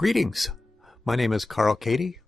Greetings! My name is Carl Cady.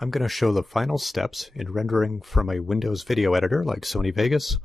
I'm going to show the final steps in rendering from a Windows video editor like Sony Vegas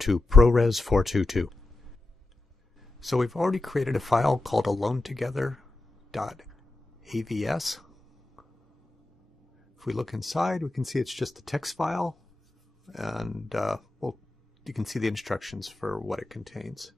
to ProRes 422. So we've already created a file called alonetogether.avs. If we look inside, we can see it's just a text file, and uh, well, you can see the instructions for what it contains.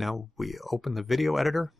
Now we open the video editor.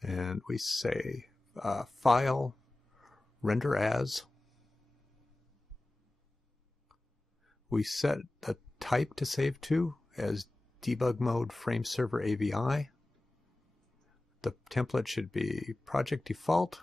And we say uh, File, Render As. We set the type to save to as debug mode frame server AVI. The template should be project default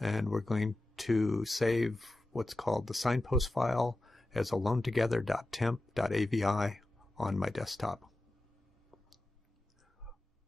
and we're going to save what's called the signpost file as alonetogether.temp.avi on my desktop.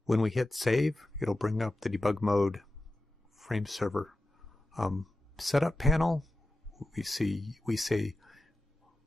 When we hit save, it'll bring up the debug mode frame server um, setup panel. We see we say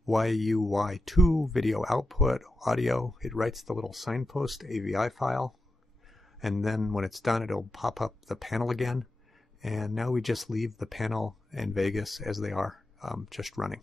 YUY2 video output audio. It writes the little signpost AVI file, and then when it's done, it'll pop up the panel again. And now we just leave the panel and Vegas as they are, um, just running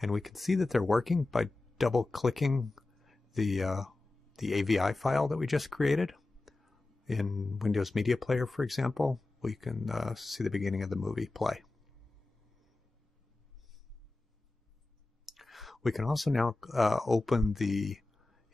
and we can see that they're working by double clicking the uh, the AVI file that we just created. In Windows Media Player, for example, we can uh, see the beginning of the movie play. We can also now uh, open the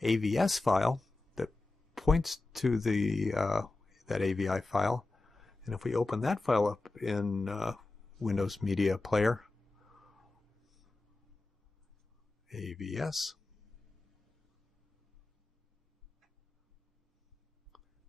AVS file that points to the uh, that AVI file. And if we open that file up in uh, Windows Media Player, AVS.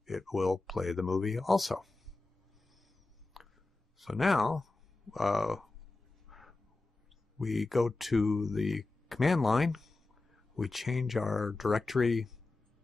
It will play the movie also. So now uh, we go to the command line. We change our directory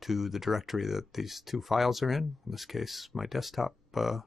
to the directory that these two files are in. In this case, my desktop uh,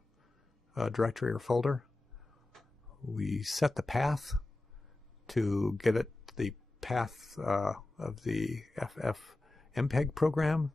uh, directory or folder. We set the path to give it path uh, of the FFmpeg program,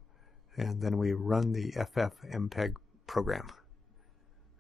and then we run the FFmpeg program.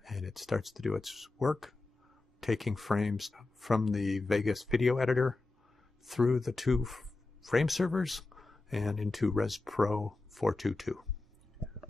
And it starts to do its work, taking frames from the Vegas video editor through the two frame servers and into ResPro 422.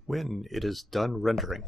When it is done rendering,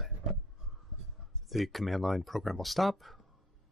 the command line program will stop.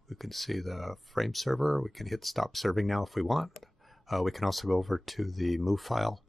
We can see the frame server. We can hit stop serving now if we want. Uh, we can also go over to the move file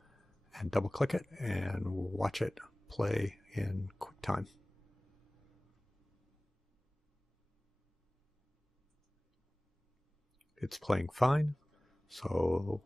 and double click it and we'll watch it play in QuickTime. It's playing fine, so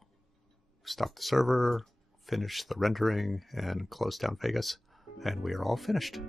stop the server, finish the rendering, and close down Vegas, and we are all finished.